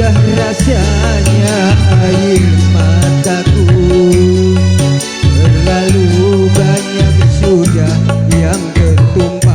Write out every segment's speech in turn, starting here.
rasanya air mataku. Terlalu banyak sudah yang tertumpah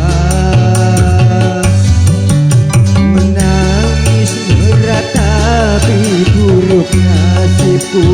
Menangis meratapi buruk nasibku.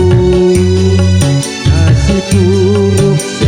Nasib buruk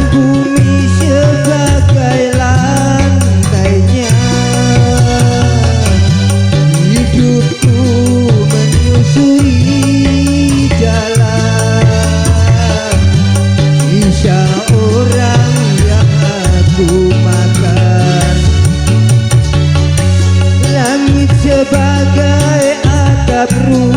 Dan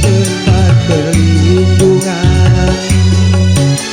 menjadi tempat perlindungan.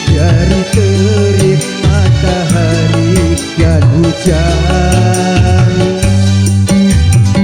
Dari terik matahari dan hujan.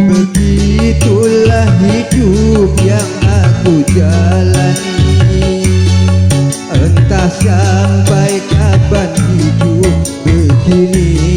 Begitulah hidup yang aku jalani. Entah sampai kapan hidup begini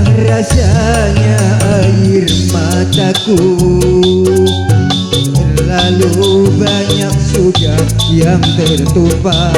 sudah rasanya air mataku? Terlalu banyak sudah yang tertumpah.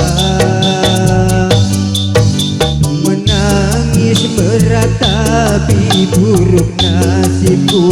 Menangis meratapi buruk nasibku.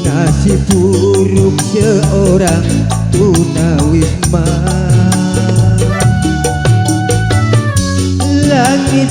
Nasib buruk seorang tunawisma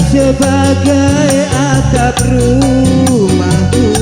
sebagai atap rumahku.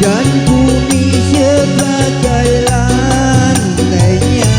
Dan bumi sebagai lantainya.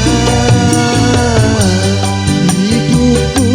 Hidupku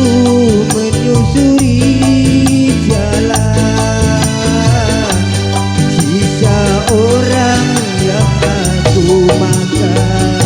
menyusuri jalan. Sisa orang yang aku makan.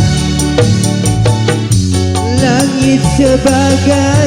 Langit sebagai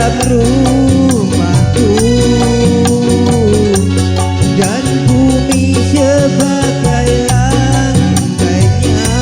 atap rumahku Dan bumi sebagai lantainya.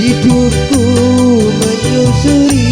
Hidupku menyusuri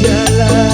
jalan.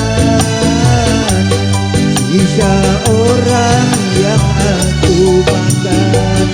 Sisa orang yang aku makan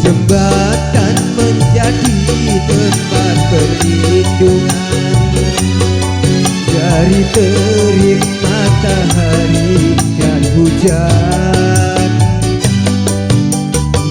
Jembatan menjadi tempat perlindungan hujan.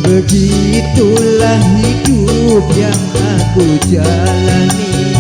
Begitulah hidup yang aku jalani.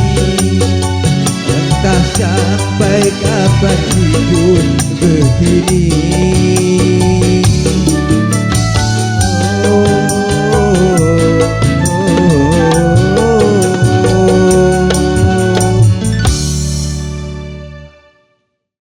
Entah sampai kapan hidup begini